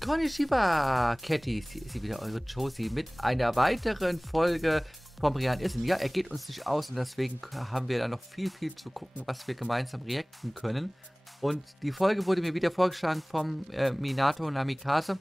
Konnichiwa, Catty. Hier ist wieder, eure Josie, mit einer weiteren Folge vom Brian Issen. Ja, er geht uns nicht aus und deswegen haben wir da noch viel, viel zu gucken, was wir gemeinsam reacten können. Und die Folge wurde mir wieder vorgeschlagen vom äh, Minato Namikaze.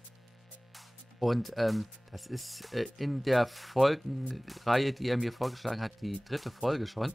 Und ähm, das ist äh, in der Folgenreihe, die er mir vorgeschlagen hat, die dritte Folge schon.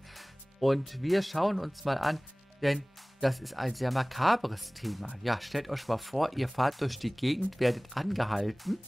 Und wir schauen uns mal an, denn das ist ein sehr makabres Thema. Ja, stellt euch mal vor, ihr fahrt durch die Gegend, werdet angehalten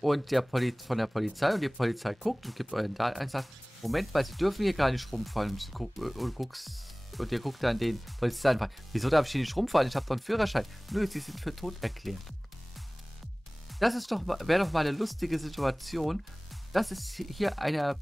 und der Poli von der Polizei und die Polizei guckt und gibt euren Daten ein, sagt, Moment, weil sie dürfen hier gar nicht rumfallen und, guck, und, guckst, und ihr guckt dann den Polizisten an, wieso darf ich hier nicht rumfallen? Ich habe doch einen Führerschein. Nö, sie sind für tot erklärt. Das ist doch, wäre doch mal eine lustige Situation. Das ist hier einer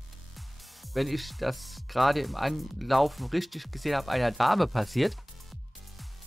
wenn ich das gerade im Anlaufen richtig gesehen habe, einer Dame passiert.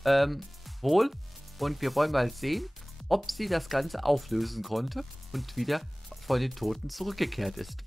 Ähm, wohl. Und wir wollen mal sehen, ob sie das Ganze auflösen konnte und wieder von den Toten zurückgekehrt ist.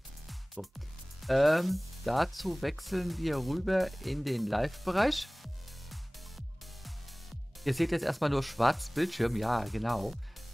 So. Ähm, dazu wechseln wir rüber in den Live-Bereich. Ihr seht jetzt erstmal nur schwarz Bildschirm. Ja, genau.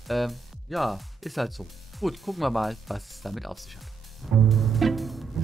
Ähm, ja, ist halt so. Gut, gucken wir mal, was es damit auf sich hat.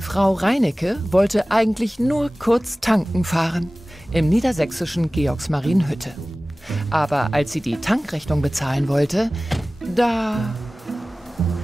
Frau Reinecke wollte eigentlich nur kurz tanken fahren im niedersächsischen Georgsmarienhütte. Aber als sie die Tankrechnung bezahlen wollte, da...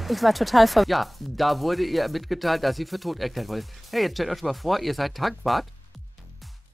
Ich war total verwirrt. Ja, da wurde ihr mitgeteilt, dass sie für tot erklärt wurde. Hey, jetzt stellt euch mal vor, ihr seid Tankwart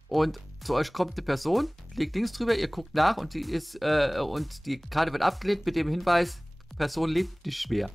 und zu euch kommt eine Person, legt Dings drüber, ihr guckt nach und die ist äh, und die Karte wird abgelehnt mit dem Hinweis, Person lebt nicht schwer.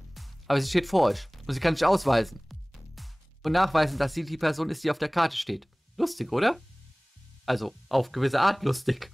Aber sie steht vor euch und sie kann sich ausweisen und nachweisen, dass sie die Person ist, die auf der Karte steht. Lustig, oder? Also auf gewisse Art lustig.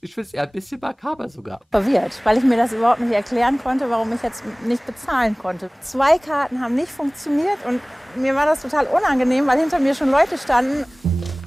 Ich finde es eher ein bisschen makaber sogar. Verwirrt, weil ich mir das überhaupt nicht erklären konnte, warum ich jetzt nicht bezahlen konnte. Zwei Karten haben nicht funktioniert und mir war das total unangenehm, weil hinter mir schon Leute standen.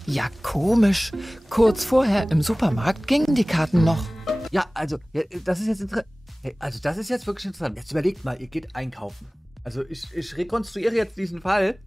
Ja, komisch. Kurz vorher im Supermarkt gingen die Karten noch. Ja, also, ja, das ist jetzt interessant. Hey, also, das ist jetzt wirklich interessant. Jetzt überlegt mal, ihr geht einkaufen. Also, ich, ich rekonstruiere jetzt diesen Fall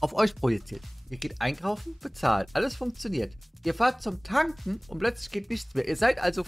auf euch projiziert. Ihr geht einkaufen, bezahlt, alles funktioniert. Ihr fahrt zum Tanken und plötzlich geht nichts mehr. Ihr seid also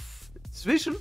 zwischen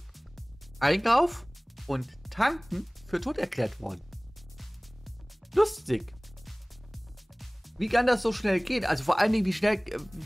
Einkauf und Tanken für tot erklärt worden. Lustig. Wie kann das so schnell gehen? Also vor allen Dingen, wie schnell,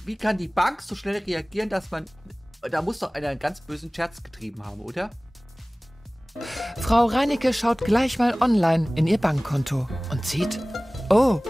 wie kann die Bank so schnell reagieren, dass man, da muss doch einer einen ganz bösen Scherz getrieben haben, oder? Frau Reinecke schaut gleich mal online in ihr Bankkonto und sieht, oh,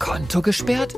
Konto gesperrt?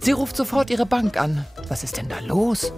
Sie ruft sofort ihre Bank an. Was ist denn da los?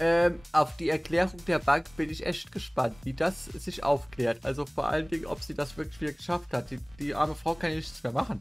Ähm, auf die Erklärung der Bank bin ich echt gespannt, wie das sich aufklärt. Also vor allen Dingen, ob sie das wirklich wieder geschafft hat. Die, die arme Frau kann ja nichts mehr machen.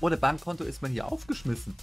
Ohne Bankkonto ist man hier aufgeschmissen.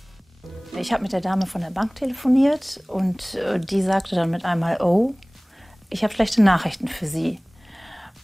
Ich habe mit der Dame von der Bank telefoniert und äh, die sagte dann mit einmal, oh, ich habe schlechte Nachrichten für Sie.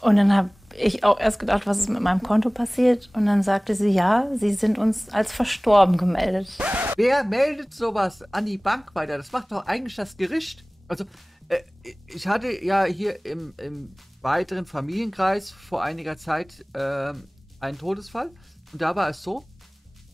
Und dann habe ich auch erst gedacht, was ist mit meinem Konto passiert. Und dann sagte sie, ja, sie sind uns als verstorben gemeldet. Wer meldet sowas an die Bank weiter? Das macht doch eigentlich das Gericht. Also, äh, ich hatte ja hier im, im, weiteren Familienkreis vor einiger Zeit äh, einen Todesfall. Und da war es so,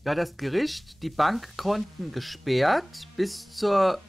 da das Gericht die Bankkonten gesperrt bis zur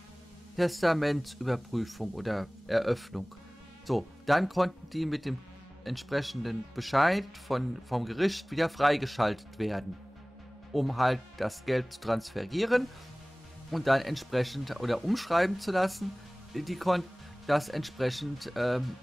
Testamentsüberprüfung oder Eröffnung. So, dann konnten die mit dem entsprechenden Bescheid von, vom Gericht wieder freigeschaltet werden, um halt das Geld zu transferieren und dann entsprechend oder umschreiben zu lassen, die konnten das entsprechend ähm,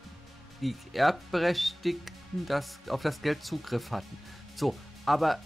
die Erbberechtigten das, auf das Geld Zugriff hatten. So, aber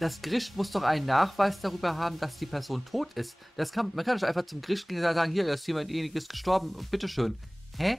das Gericht muss doch einen Nachweis darüber haben, dass die Person tot ist. Das kann, man kann doch einfach zum Gericht gehen und sagen, hier ist jemand ähnliches gestorben, bitteschön. Hä?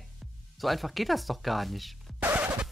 So einfach geht das doch gar nicht.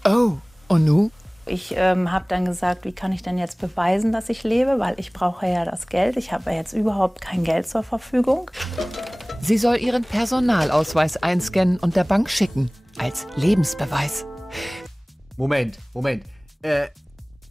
Oh, und nu? Ich ähm, habe dann gesagt, wie kann ich denn jetzt beweisen, dass ich lebe, weil ich brauche ja das Geld. Ich habe ja jetzt überhaupt kein Geld zur Verfügung. Sie soll ihren Personalausweis einscannen und der Bank schicken, als Lebensbeweis. Moment, Moment. Äh,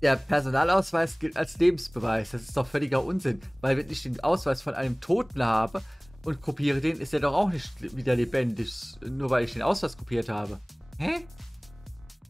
der Personalausweis gilt als Lebensbeweis. Das ist doch völliger Unsinn, weil wenn ich den Ausweis von einem Toten habe und kopiere den, ist er doch auch nicht wieder lebendig, nur weil ich den Ausweis kopiert habe. Hä?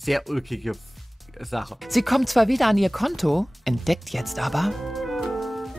Sehr ulkige Sache. Sie kommt zwar wieder an ihr Konto, entdeckt jetzt aber.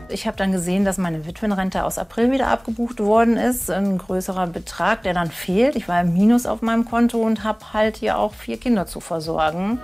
Ich habe dann gesehen, dass meine Witwenrente aus April wieder abgebucht worden ist. Ein größerer Betrag, der dann fehlt. Ich war im Minus auf meinem Konto und habe halt hier auch vier Kinder zu versorgen.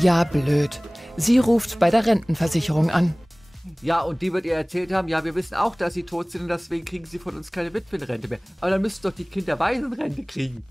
Ja, blöd. Sie ruft bei der Rentenversicherung an. Ja, und die wird ihr erzählt haben, ja, wir wissen auch, dass sie tot sind und deswegen kriegen sie von uns keine Witwenrente mehr. Aber dann müssten doch die Kinder Waisenrente kriegen.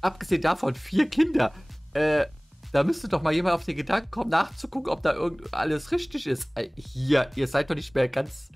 Abgesehen davon, vier Kinder. Äh, da müsste doch mal jemand auf den Gedanken kommen, nachzugucken, ob da irgend alles richtig ist. Äh, hier, ihr seid doch nicht mehr ganz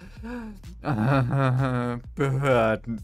äh, Behörden.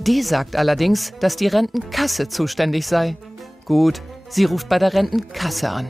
Die sagt allerdings, dass die Rentenkasse zuständig sei. Gut, sie ruft bei der Rentenkasse an.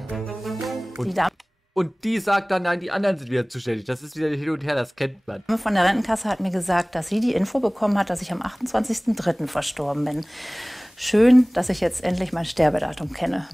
Die Dame Und die sagt dann, nein, die anderen sind wieder zuständig. Das ist wieder hin und her, das kennt man. von der Rentenkasse hat mir gesagt, dass sie die Info bekommen hat, dass ich am 28.03. verstorben bin. Schön, dass ich jetzt endlich mein Sterbedatum kenne.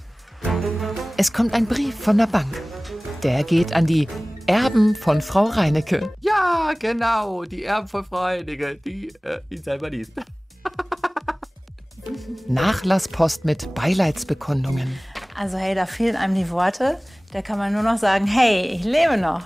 Es kommt ein Brief von der Bank. Der geht an die Erben von Frau Reinecke. Ja, genau, die Erben von Frau Heinecke, die äh, ihn selber liest. Nachlasspost mit Beileidsbekundungen. Also hey, da fehlen einem die Worte. Da kann man nur noch sagen, hey, ich lebe noch.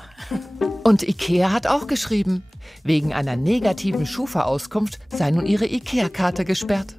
Und Ikea hat auch geschrieben, wegen einer negativen Schufa-Auskunft sei nun ihre Ikea-Karte gesperrt.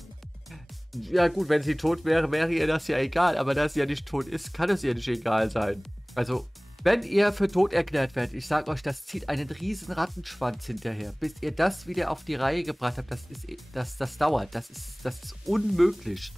Ja gut, wenn sie tot wäre, wäre ihr das ja egal. Aber da sie ja nicht tot ist, kann es ihr nicht egal sein. Also, wenn ihr für tot erklärt werdet, ich sag euch, das zieht einen riesen Rattenschwanz hinterher. Bis ihr das wieder auf die Reihe gebracht habt, das ist, das, das dauert. Das ist, das ist unmöglich.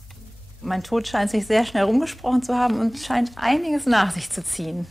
Mein Tod scheint sich sehr schnell rumgesprochen zu haben und scheint einiges nach sich zu ziehen.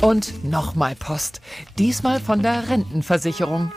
Und nochmal Post. Diesmal von der Rentenversicherung.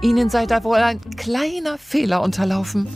Ihnen sei da wohl ein kleiner Fehler unterlaufen.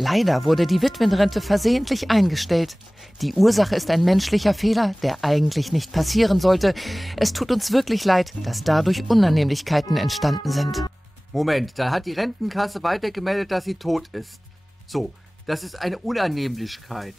Leider wurde die Witwenrente versehentlich eingestellt. Die Ursache ist ein menschlicher Fehler, der eigentlich nicht passieren sollte. Es tut uns wirklich leid, dass dadurch Unannehmlichkeiten entstanden sind. Moment, dann hat die Rentenkasse weitergemeldet, dass sie tot ist. So, das ist eine Unannehmlichkeit.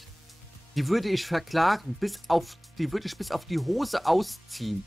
Die würde ich verklagen, bis auf, die würde ich bis auf die Hose ausziehen.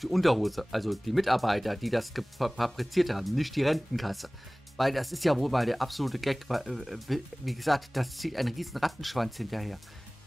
Die Unterhose, also die Mitarbeiter, die das fabriziert haben, nicht die Rentenkasse. Weil das ist ja wohl mal der absolute Gag. Weil, äh, wie gesagt, das zieht einen riesen Rattenschwanz hinterher.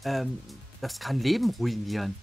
Ähm, das kann Leben ruinieren.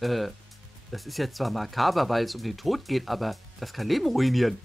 Äh, das ist jetzt zwar makaber, weil es um den Tod geht, aber das kann Leben ruinieren.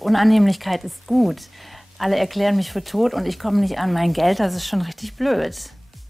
Unannehmlichkeit ist gut. Alle erklären mich für tot und ich komme nicht an mein Geld, das ist schon richtig blöd.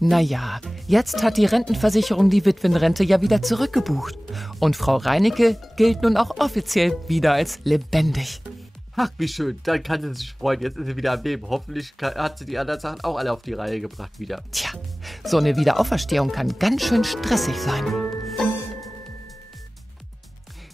Naja, jetzt hat die Rentenversicherung die Witwenrente ja wieder zurückgebucht. Und Frau Reinecke gilt nun auch offiziell wieder als lebendig. Ach, wie schön. Dann kann sie sich freuen. Jetzt ist sie wieder am Leben. Hoffentlich kann, hat sie die anderen Sachen auch alle auf die Reihe gebracht wieder. Tja, so eine Wiederauferstehung kann ganz schön stressig sein.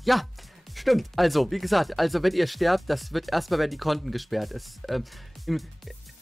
Ja, stimmt. Also, wie gesagt, also wenn ihr sterbt, das wird erstmal, wenn die Konten gesperrt ist. Ähm, im,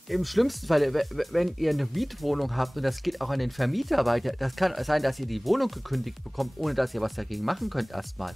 im schlimmsten Fall, wenn ihr eine Mietwohnung habt und das geht auch an den Vermieter weiter, das kann sein, dass ihr die Wohnung gekündigt bekommt, ohne dass ihr was dagegen machen könnt erstmal.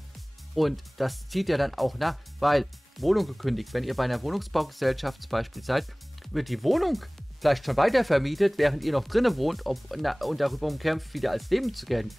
Und das zieht ja dann auch nach, weil Wohnung gekündigt, wenn ihr bei einer Wohnungsbaugesellschaft zum Beispiel seid, wird die Wohnung vielleicht schon weiter vermietet, während ihr noch drinnen wohnt ob, na, und darüber umkämpft, wieder als Leben zu gelten.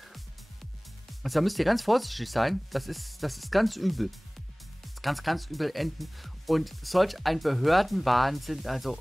Also da müsst ihr ganz vorsichtig sein. Das ist, das ist ganz übel. Ganz, ganz übel enden. Und solch ein Behördenwahnsinn, also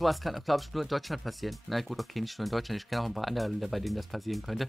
sowas kann, glaube ich, nur in Deutschland passieren. Na gut, okay, nicht nur in Deutschland. Ich kenne auch ein paar andere Länder, bei denen das passieren könnte.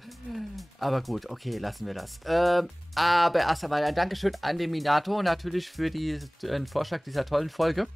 Aber gut, okay, lassen wir das. Ähm, aber erst einmal ein Dankeschön an den Minato natürlich für die, den Vorschlag dieser tollen Folge.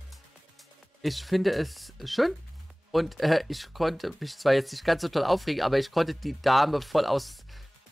Ich finde es schön. Und äh, ich konnte mich zwar jetzt nicht ganz so toll aufregen, aber ich konnte die Dame voll aus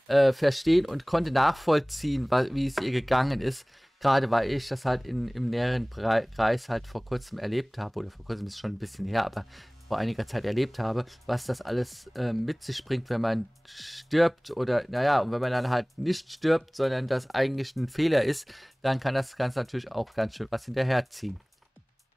äh, verstehen und konnte nachvollziehen, wie es ihr gegangen ist. Gerade weil ich das halt in, im näheren Kreis halt vor kurzem erlebt habe, oder vor kurzem ist schon ein bisschen her, aber vor einiger Zeit erlebt habe, was das alles äh, mit sich bringt, wenn man stirbt oder, naja, und wenn man dann halt nicht stirbt, sondern das eigentlich ein Fehler ist, dann kann das Ganze natürlich auch ganz schön was hinterherziehen.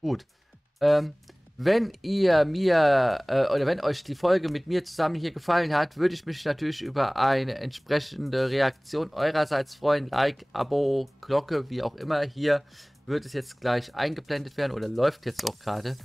Gut. Ähm, wenn ihr mir äh, oder wenn euch die Folge mit mir zusammen hier gefallen hat, würde ich mich natürlich über eine entsprechende Reaktion eurerseits freuen. Like, Abo, Glocke, wie auch immer. Hier wird es jetzt gleich eingeblendet werden oder läuft jetzt auch gerade.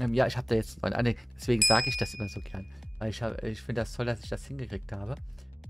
Ähm, ja, ich habe da jetzt mal eine, deswegen sage ich das immer so gern. Weil ich, ich finde das toll, dass ich das hingekriegt habe.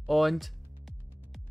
Und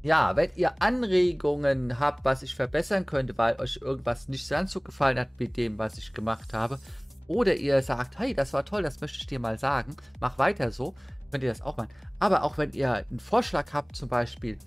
ja, wenn ihr Anregungen habt, was ich verbessern könnte, weil euch irgendwas nicht so gefallen hat mit dem, was ich gemacht habe, oder ihr sagt, hey, das war toll, das möchte ich dir mal sagen, mach weiter so, könnt ihr das auch machen. Aber auch wenn ihr einen Vorschlag habt, zum Beispiel,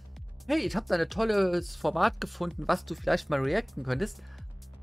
hey, ich habe da ein tolles Format gefunden, was du vielleicht mal reacten könntest,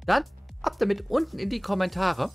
dann ab damit unten in die Kommentare.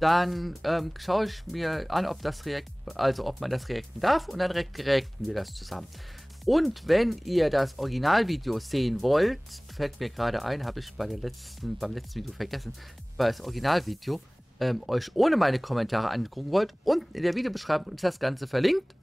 Dann ähm, schaue ich mir an, ob das React, also ob man das reacten darf und dann reacten wir das zusammen. Und wenn ihr das Originalvideo sehen wollt, fällt mir gerade ein, habe ich bei der letzten, beim letzten Video vergessen, bei das Originalvideo ähm, euch ohne meine Kommentare angucken wollt, unten in der Videobeschreibung ist das Ganze verlinkt.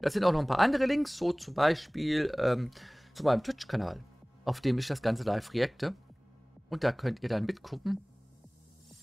Da sind auch noch ein paar andere Links, so zum Beispiel ähm, zu meinem Twitch-Kanal, auf dem ich das Ganze live reacte. Und da könnt ihr dann mitgucken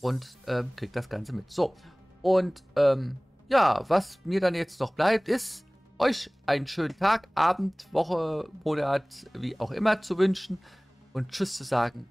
und ähm, kriegt das Ganze mit. So, und ähm, ja, was mir dann jetzt noch bleibt, ist euch einen schönen Tag, Abend, Woche, Monat, wie auch immer zu wünschen und Tschüss zu sagen.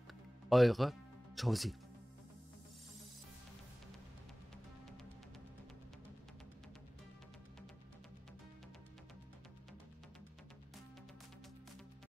Eure Josie.